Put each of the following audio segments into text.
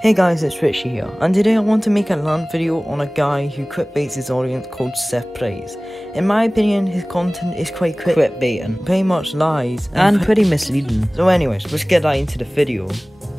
Hey guys, it's Richie here, and today I want to make a LAN video on a guy who clickbaits his audience called Zephplayz. In my opinion, his content is quite quit- clickbaiting, pretty much lies, and, and pretty misleading. So anyways, let's get right into the video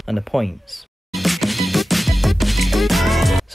and the points.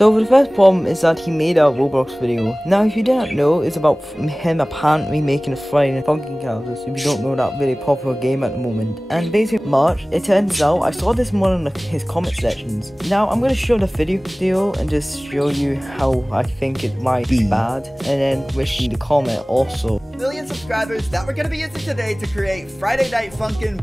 So the first problem is that he made a Roblox video. Now if you didn't know, it's about him apparently making a Friday Funkin' Calendars if you don't know that really popular game at the moment. And basically March, it turns out, I saw this one in his comment sections. Now I'm going to show the video and just show you how I think it might be hmm. bad. And then wish you the comment also. Million subscribers that we're going to be using today to create Friday Night Funkin'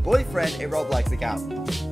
Boyfriend a Roblox account.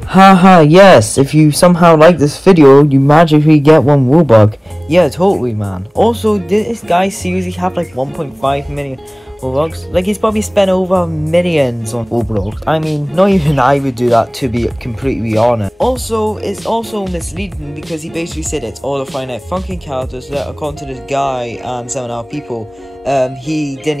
Haha, yes, if you somehow like this video, you magically get one Robux. Yeah, totally, man. Also, did this guy seriously have like 1.5 million Robux? Like, he's probably spent over millions on Roblox. I mean, not even I would do that, to be completely honest. Also, it's also misleading because he basically said it's all the finite funkin' characters that according to this guy and seven other people, um, he didn't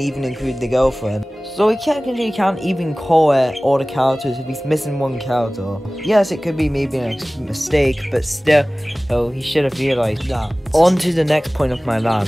even include the girlfriend. So he technically can't even call it all the characters if he's missing one character. Yes, it could be maybe a mistake, but still, oh, he should have realized that. On to the next point of my LAN.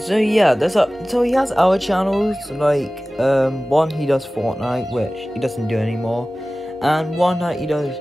So yeah, there's a so he has our channels like um one he does Fortnite, which he doesn't do anymore, and one that he does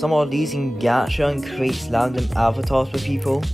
some of these in gacha and creates random avatars for people.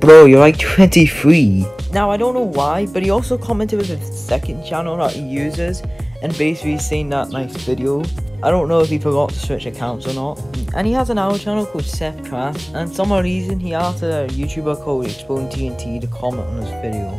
Bro, you're like 23. Now, I don't know why, but he also commented with his second channel that he uses and basically saying that nice video. I don't know if he forgot to switch accounts or not. And he has an channel called Seth Craft, and some reason he asked a YouTuber called Exploding TNT to comment on his video.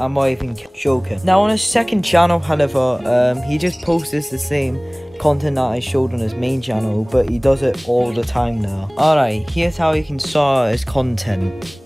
I'm not even joking. Now on his second channel, however, um, he just posts the same content that I showed on his main channel, but he does it all the time now. Alright, here's how you can start his content.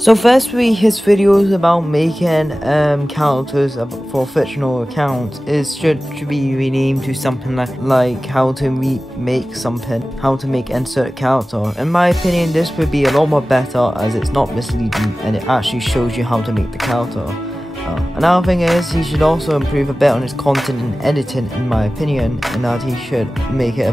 So firstly, his videos about making um, characters for fictional accounts is should, should be renamed to something like, like how to make something, how to make insert character. In my opinion, this would be a lot more better as it's not misleading and it actually shows you how to make the character. Uh, another thing is, he should also improve a bit on his content and editing in my opinion, and that he should make it a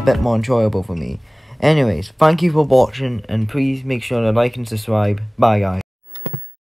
bit more enjoyable for me. Anyways, thank you for watching, and please make sure to like and subscribe. Bye guys.